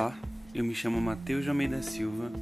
Olá, eu me chamo Matheus de Almeida Silva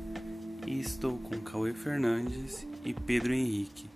e estou com Cauê Fernandes e Pedro Henrique.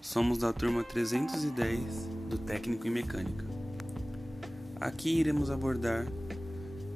Somos da turma 310 do Técnico em Mecânica. Aqui iremos abordar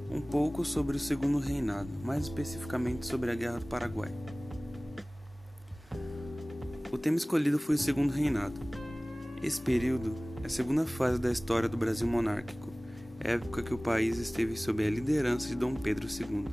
um pouco sobre o Segundo Reinado, mais especificamente sobre a Guerra do Paraguai. O tema escolhido foi o Segundo Reinado. Esse período é a segunda fase da história do Brasil monárquico época que o país esteve sob a liderança de Dom Pedro II.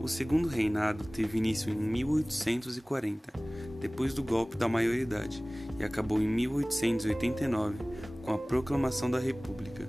O segundo reinado teve início em 1840, depois do golpe da maioridade, e acabou em 1889 com a proclamação da República.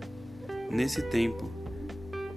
Nesse tempo,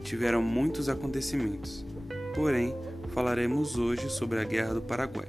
tiveram muitos acontecimentos, porém, falaremos hoje sobre a Guerra do Paraguai.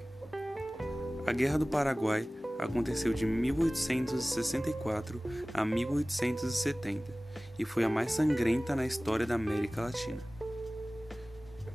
A Guerra do Paraguai aconteceu de 1864 a 1870 e foi a mais sangrenta na história da América Latina.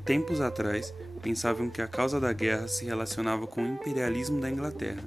Tempos atrás, pensavam que a causa da guerra se relacionava com o imperialismo da Inglaterra,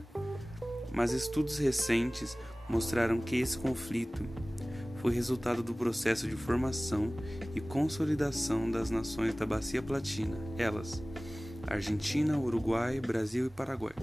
mas estudos recentes mostraram que esse conflito foi resultado do processo de formação e consolidação das nações da Bacia Platina, elas, Argentina, Uruguai, Brasil e Paraguai.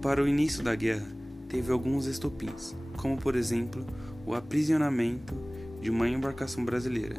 Para o início da guerra, teve alguns estopins, como por exemplo o aprisionamento de uma embarcação brasileira,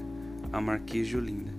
a Marquês de Olinda.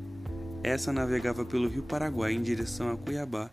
Essa navegava pelo rio Paraguai em direção a Cuiabá.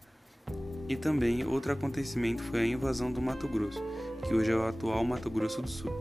E também outro acontecimento foi a invasão do Mato Grosso, que hoje é o atual Mato Grosso do Sul.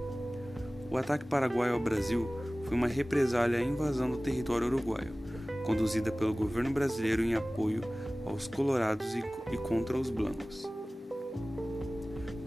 O ataque paraguaio ao Brasil foi uma represália à invasão do território uruguaio, conduzida pelo governo brasileiro em apoio aos colorados e contra os blancos.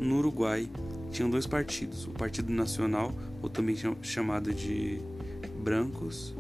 No Uruguai, tinham dois partidos, o Partido Nacional, ou também chamado de Brancos,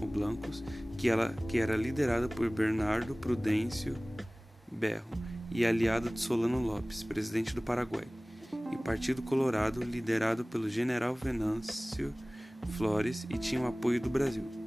ou Blancos, que, ela, que era liderado por Bernardo Prudêncio Berro e aliado de Solano Lopes, presidente do Paraguai, e Partido Colorado, liderado pelo general Venâncio Flores e tinha o apoio do Brasil.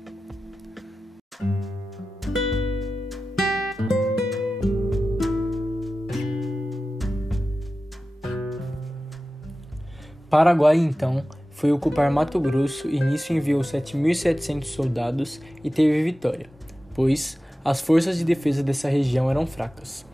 Paraguai, então, foi ocupar Mato Grosso e nisso enviou 7.700 soldados e teve vitória, pois as forças de defesa dessa região eram fracas.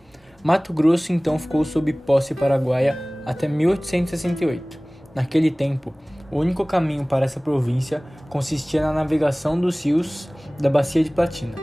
Mato Grosso então ficou sob posse paraguaia até 1868. Naquele tempo, o único caminho para essa província consistia na navegação dos rios da Bacia de Platina.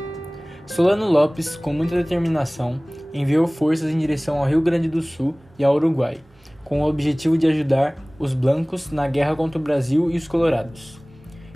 Solano Lopes, com muita determinação, enviou forças em direção ao Rio Grande do Sul e ao Uruguai, com o objetivo de ajudar os blancos na guerra contra o Brasil e os colorados.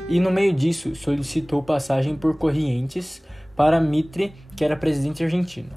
E no meio disso, solicitou passagem por Corrientes para Mitre, que era presidente argentino.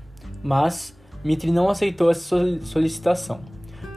Mas Mitre não aceitou essa solicitação,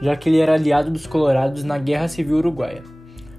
já que ele era aliado dos colorados na Guerra Civil Uruguaia.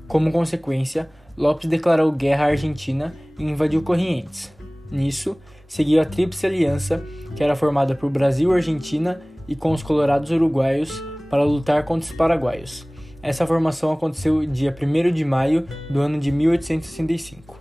Como consequência, Lopes declarou guerra à Argentina e invadiu Corrientes. Nisso, seguiu a Tríplice Aliança, que era formada por Brasil, Argentina e com os colorados uruguaios para lutar contra os paraguaios. Essa formação aconteceu dia 1 de maio do ano de 1865.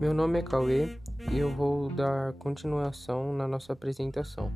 Meu nome é Cauê e eu vou dar continuação na nossa apresentação.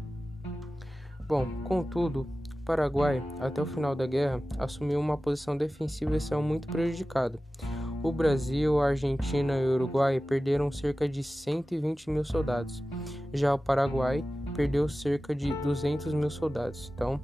Bom, contudo, o Paraguai, até o final da guerra, assumiu uma posição defensiva e saiu muito prejudicado o Brasil, a Argentina e o Uruguai perderam cerca de 120 mil soldados. Já o Paraguai perdeu cerca de 200 mil soldados. Então,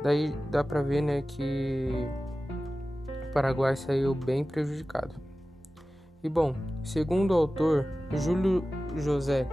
daí dá para ver, né, que o Paraguai saiu bem prejudicado. E bom, segundo o autor Júlio José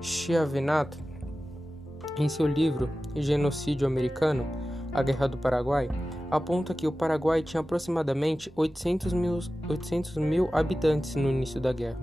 Chiavenato, em seu livro Genocídio Americano, A Guerra do Paraguai, aponta que o Paraguai tinha aproximadamente 800 mil, 800 mil habitantes no início da guerra,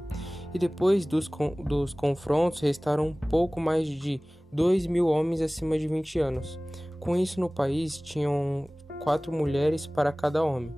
e depois dos, dos confrontos restaram pouco mais de 2 mil homens acima de 20 anos. Com isso, no país tinham quatro mulheres para cada homem,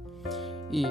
e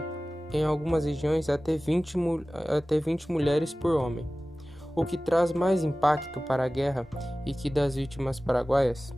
em algumas regiões até 20, até 20 mulheres por homem. O que traz mais impacto para a guerra e que das vítimas paraguaias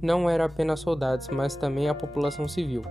não era apenas soldados, mas também a população civil,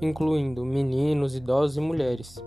incluindo meninos, idosos e mulheres.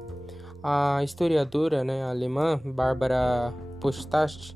A historiadora né, alemã Barbara Postast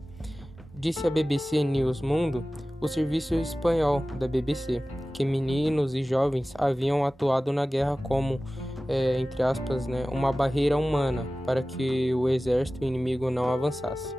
disse a BBC News Mundo o serviço espanhol da BBC que meninos e jovens haviam atuado na guerra como, é, entre aspas, né, uma barreira humana para que o exército inimigo não avançasse.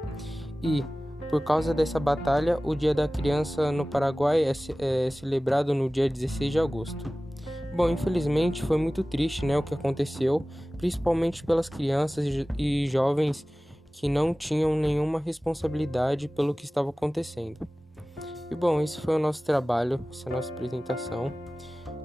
E, por causa dessa batalha, o Dia da Criança no Paraguai é, é celebrado no dia 16 de agosto. Bom, infelizmente foi muito triste né, o que aconteceu, principalmente pelas crianças e jovens que não tinham nenhuma responsabilidade pelo que estava acontecendo. E bom, esse foi o nosso trabalho, essa é a nossa apresentação.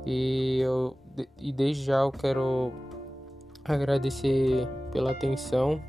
E, eu, e desde já eu quero agradecer pela atenção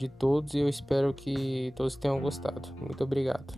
de todos e eu espero que todos tenham gostado. Muito obrigado.